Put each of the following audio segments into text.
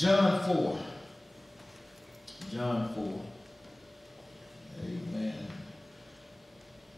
John 4. John 4. Amen.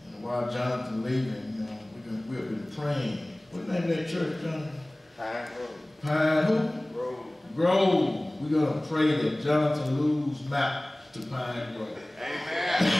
And while Jonathan leaving, you know, we we've been praying. What name of that church, John? Pine Road. Pine who? Road. Grove. We're gonna pray that Jonathan lose map to Pine Grove. Amen.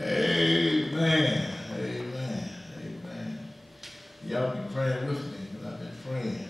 Amen. Amen. Amen. Y'all be praying with me because I've been praying.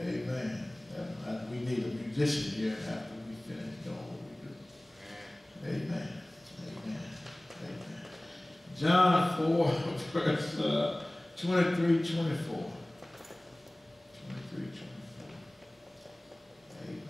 Amen. Amen. Uh, I- We need a musician here after we finish doing what we do. Amen. Amen. Amen. John 4, verse uh, 23, 24. 23, 24. Amen.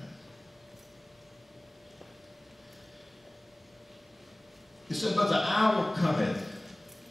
It said, But the hour cometh,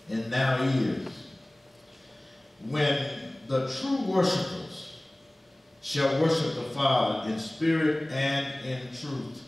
and now is, when the true worshipers shall worship the Father in spirit and in truth.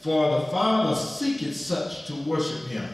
For the Father seeketh such to worship him.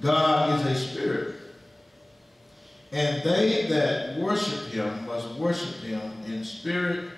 God is a spirit, and they that worship him must worship him in spirit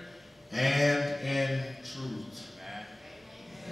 and in truth.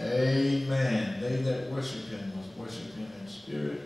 Amen. They that worship him must worship him in spirit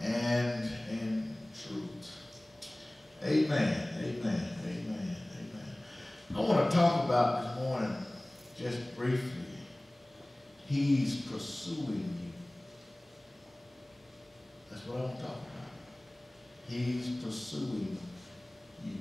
and in truth. Amen. Amen. Want to talk about this morning, just briefly. He's pursuing you. That's what I want to talk about. He's pursuing you.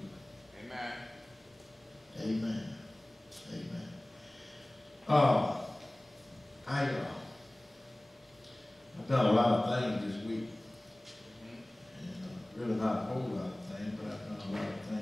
Amen. Amen. Amen. Uh, I, uh, I've done a lot of things this week. And uh, really not a whole lot of things, but I've done a lot of things this week. And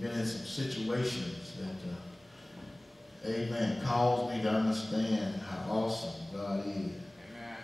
been in some situations that, uh, amen, caused me to understand how awesome God is. Amen.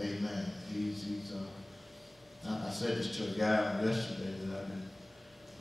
Amen. He's, he's, uh, I, said this to a guy yesterday that I've been,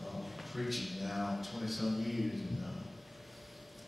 uh, preaching now twenty-some years, and, uh,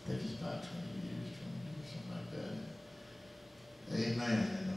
I think it's about twenty years, twenty years, something like that. Amen. And, uh,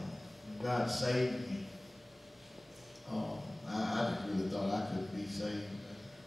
when God saved me, um, I, I just really thought I couldn't be saved.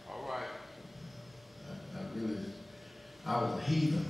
All right. I, I really, I was a heathen.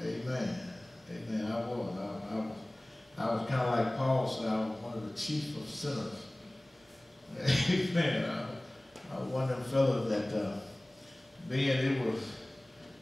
Amen. Amen. I was. I, I was. I was kind of like Paul said. I was one of the chief of sinners. Amen. I, I was one of them fellows that, uh, being it was,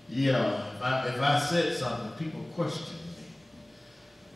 yeah. If I if I said something, people questioned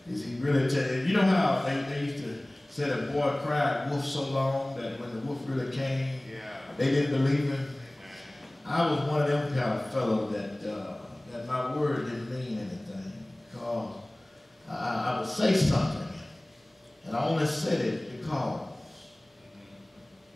me. Is he really telling? You know how they, they used to say that boy cried wolf so long that when the wolf really came, Yeah. they didn't believe him. I was one of them kind of fellow that uh, that my word didn't mean anything because I, I would say something, and I only said it because.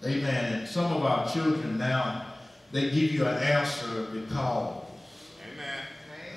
Amen. And some of our children now they give you an answer because.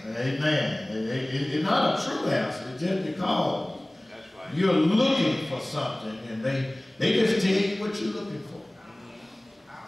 Amen. Amen. It- it- it's not a true answer. It's just because That's right. you're looking for something, and they they just tell you what you're looking for.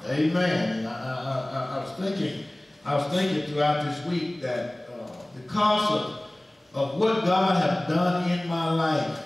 Amen. And I, I, I, I was thinking, I was thinking throughout this week that uh, because of, of what God has done in my life,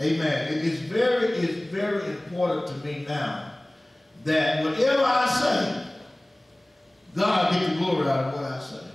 Amen. It is very, it's very important to me now that whatever I say, God get the glory out of what I say.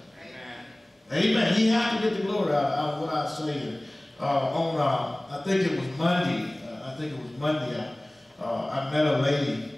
Amen. Amen. He has to get the glory out, out of what I say. Uh, on, uh, I think it was Monday. Uh, I think it was Monday. I, uh, I met a lady.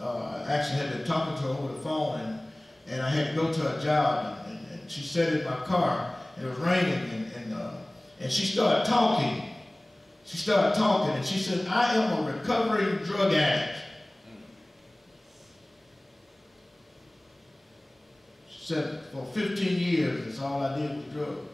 Uh, actually had been talking to her over the phone, and, and I had to go to her job, and, and, and she sat in my car. And it was raining, and and, uh, and she started talking. She started talking, and she said, "I am a recovering drug addict." She said, "For 15 years, that's all I did was drugs."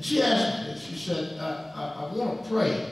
And she asked me this. She said, I, I, I want to pray.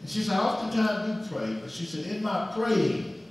And she said, I oftentimes do pray, but she said, in my praying,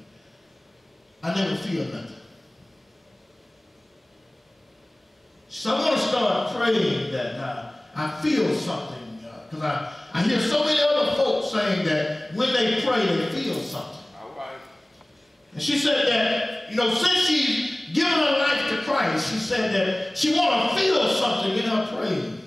I never feel nothing. So I want to start praying that uh, I feel something, because I, I hear so many other folks saying that when they pray, they feel something. All right. And she said that, you know, since she's given her life to Christ, she said that she want to feel something in her praying.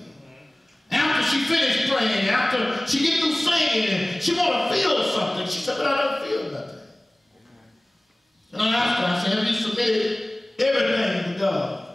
After she finished praying, after she get through singing, she want to feel something, she said, but I don't feel nothing. And I asked her, I said, have you submitted everything to God?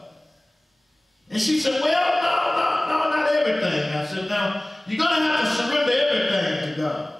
And she said, well, no, no, no, not everything. I said, now, you're going to have to surrender everything to God.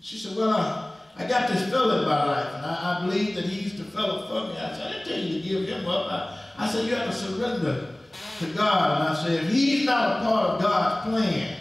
She said, well, I, I got this fellow in my life, and I, I believe that he's the fellow for me. I said, I didn't tell you to give him up. I, I said, you have to surrender to God. And I said, if he's not a part of God's plan,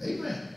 mm-hmm. amen.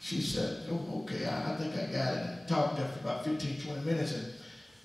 She said, oh, okay, I, I, think I got it. And talked there for about 15, 20 minutes. And,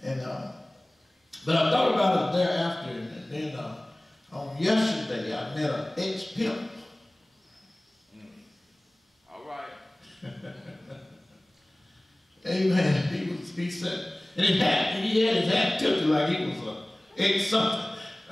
and uh, but I thought about it thereafter. And then uh, on yesterday, I met an ex-pimp All right. Amen. He was, he said, and he had, he had his hat tilted like he was a ate something.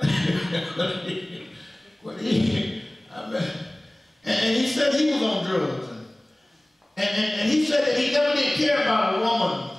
but he, I mean, and, and, he said he was on drugs. And, and, and, he said that he never did care about a woman,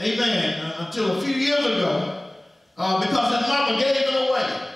amen, uh, until a few years ago, uh, because his mama gave him away.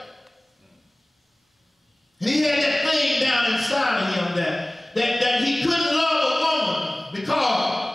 And he had that thing down inside of him that, that, that he couldn't love a woman because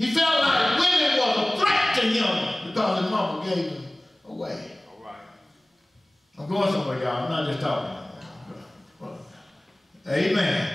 he felt like women was a threat to him because his mama gave him away. All right. I'm going somewhere, y'all. I'm not just talking. Amen.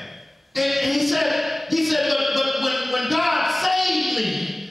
And, and he said, he said, but, but when, when God saved me,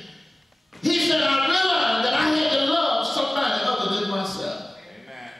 he said, I realized that I had to love somebody other than myself. Amen.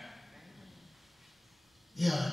Yeah.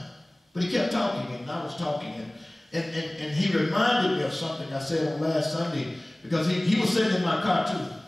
But he kept talking, and I was talking, and, and, and, and he reminded me of something I said on last Sunday because he, he was sitting in my car too.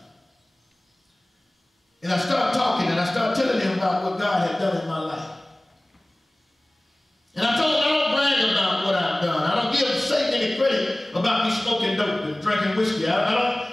And I started talking and I started telling him about what God had done in my life. And I told him I don't brag about what I've done. I don't give Satan any credit about me smoking dope and drinking whiskey. I, I don't,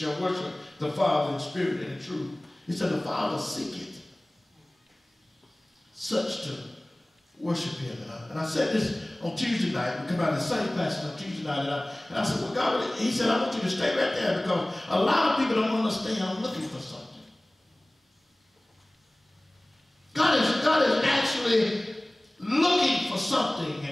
shall worship the Father in spirit and in truth. He said, the Father seeketh such to worship him. And I, and I said this on Tuesday night. We come out of the same passage on Tuesday night. And I, and I said, well, God, he said, I want you to stay right there because a lot of people don't understand I'm looking for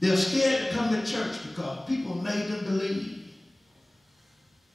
They're scared to come to church because people made them believe.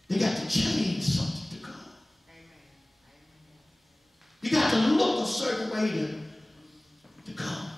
They got to change something to God. Amen. Amen. You got to look a certain way to, to come.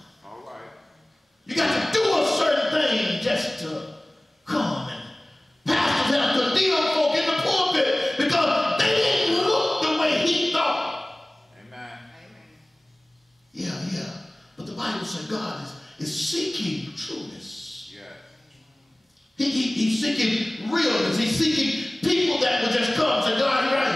seeking realness. He's seeking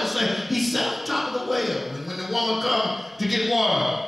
Bible he sat on top of the well. And when the woman come to get water,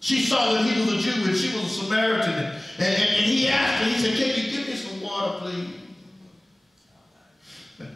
she saw that he was a Jew and she was a Samaritan. And, and, and he asked her, he said, can you give me some water, please?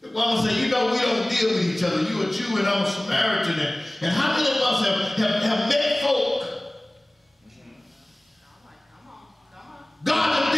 the woman said, you know, we don't deal with each other. You a Jew and I'm a Samaritan. And, and how many of us have, have, have met folk? Mm-hmm. Come on, come on. God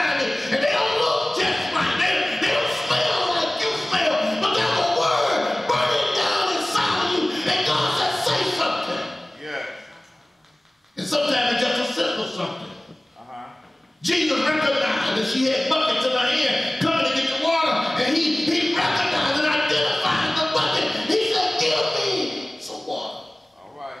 Jesus recognized that she had buckets in her hand coming to get the water, and he, he recognized and identified the bucket. He said, give me some water. All right.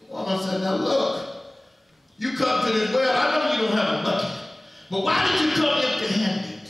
The woman said, now look, you come to this well, I know you don't have a bucket, but why did you come empty-handed?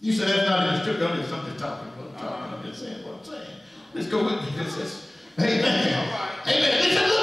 You said that's not in the scripture, I'm just, I'm just talking, I'm, talking. I'm just saying what I'm saying. Let's go with me. This is, amen. All right. Amen. Listen, look.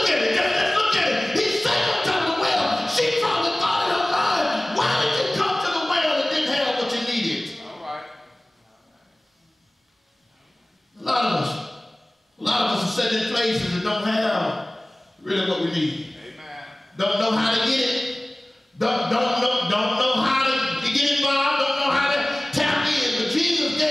what we need. Amen. Don't know how to get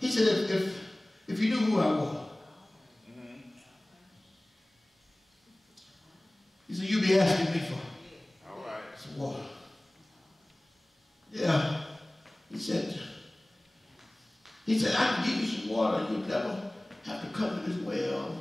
He said, if, if, if you knew who I was, he said, you'd be asking me for All right. some water. Yeah. He said, he said, I can give you some water. You'll never have to come to this well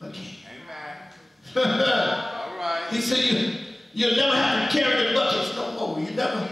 again. Amen. All right. He said, you, you'll never have to carry the buckets no more. You never,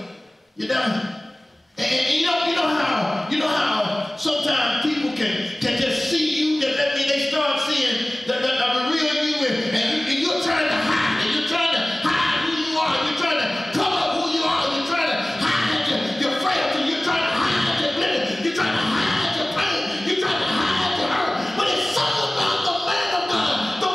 you never. And, and you know, you know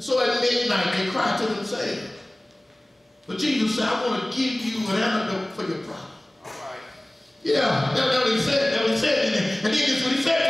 And so at midnight they cried to themselves. But Jesus said, I want to give you an antidote for your problem. All right. Yeah, that's what he said. That's what he said. And then, this is what he said to her. He said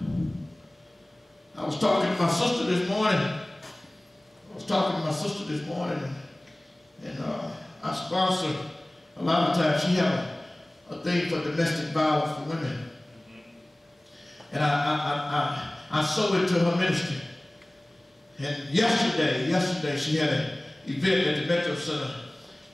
I was talking to my sister this morning. I was talking to my sister this morning, and uh, I sponsor a lot of times. She have a, a thing for domestic violence for women, and I I, I, I, I sow into her ministry. And yesterday, yesterday she had an event at the Metro Center,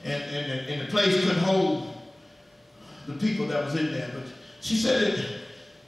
and, and, and the place couldn't hold the people that was in there. But she said that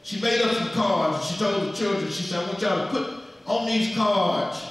she made up some cards. She told the children, she said, I want y'all to put on these cards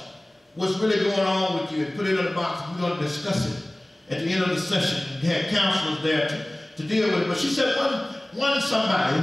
what's really going on with you and put it in a box. We're going to discuss it at the end of the session. We had counselors there to, to deal with it. But she said one, one somebody,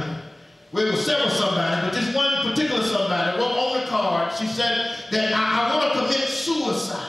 well, it was several somebody, but this one particular somebody wrote on the card, she said that I, I want to commit suicide.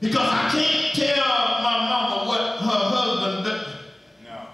Because I can't tell my mama what her husband does. No.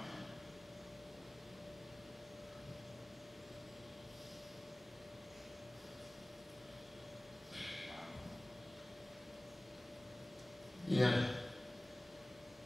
Yeah.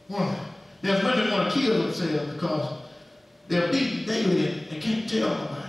One, there's women want to kill themselves because they're beaten daily and can't tell nobody.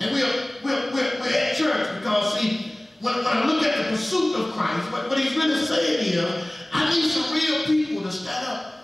And we're, we're, we're, we're at church because, see, when, when I look at the pursuit of Christ, what, what he's really saying here, I need some real people to stand up.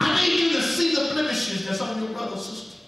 I need you to see the blemishes that's on your brother sister.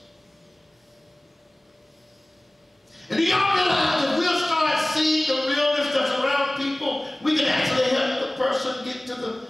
And do y'all realize if we'll start seeing the realness that's around people, we can actually help the person get to the.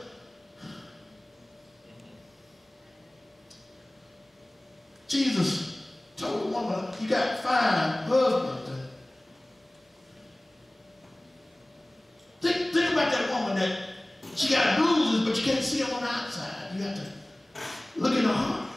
Jesus told the woman, You got five husbands. And think, think about that woman that she got bruises, but you can't see them on the outside. You have to look in her heart.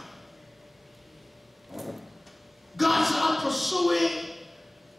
God said, I'm pursuing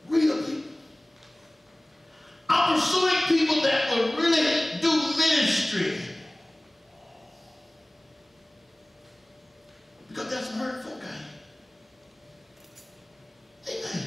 real people. I'm pursuing will really do ministry. Because there's some hurtful guy. Amen.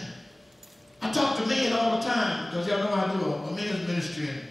I talk to men all the time because y'all know I do a, a men's ministry. And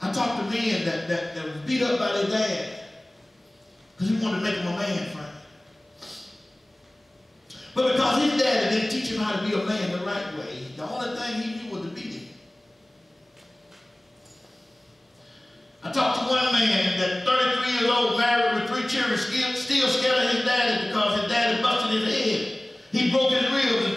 I talk to men that, that, that was beat up by their dad because he wanted to make them a man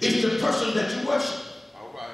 It's the person that you worship. All right.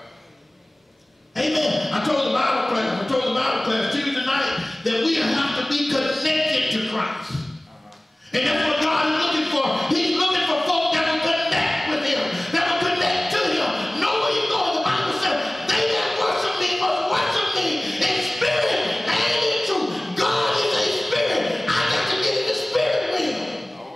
Amen. I told the Bible class, I told the Bible class Tuesday night that we have to be connected to Christ. Uh-huh. And that's what God is looking for.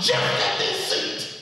Show just at this seat.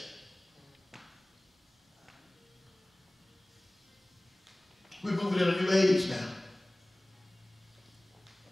We're moving in a new age now.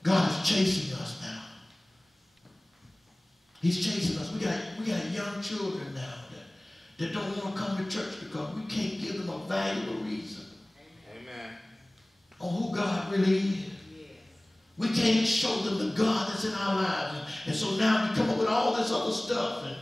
God is chasing us now. He's chasing us. We got we got young children now that, that don't want to come to church because we can't give them a valuable reason Amen. on who God really is. We can't show them the God that's in our lives. And, and so now we come up with all this other stuff. And,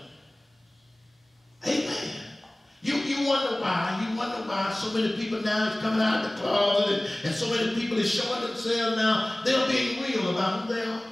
amen. You, wonder why. You wonder why so many people now is coming out of the closet and, and so many people is showing themselves now. They're being real about who they are.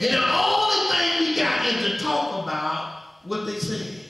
And the only thing we got is to talk about what they said.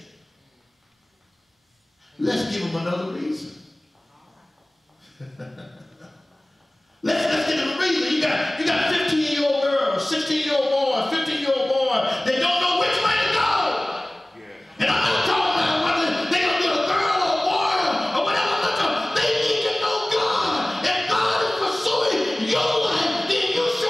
Let's give them another reason.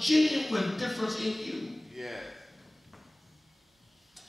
Genuine difference in you, Yeah.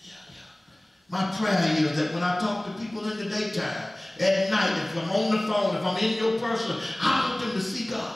yeah, yeah. My prayer is that when I talk to people in the daytime, at night, if I'm on the phone, if I'm in your person, I want them to see God.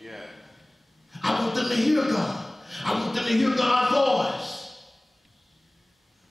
Yeah. I want them to hear God. I want them to hear God's voice.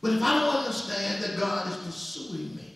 But if I don't understand that God is pursuing me,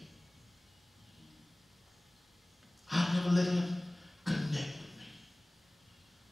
I'll never let him connect with me.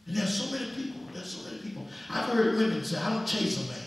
And there's so many people, there's so many people. I've heard women say, I don't chase a man.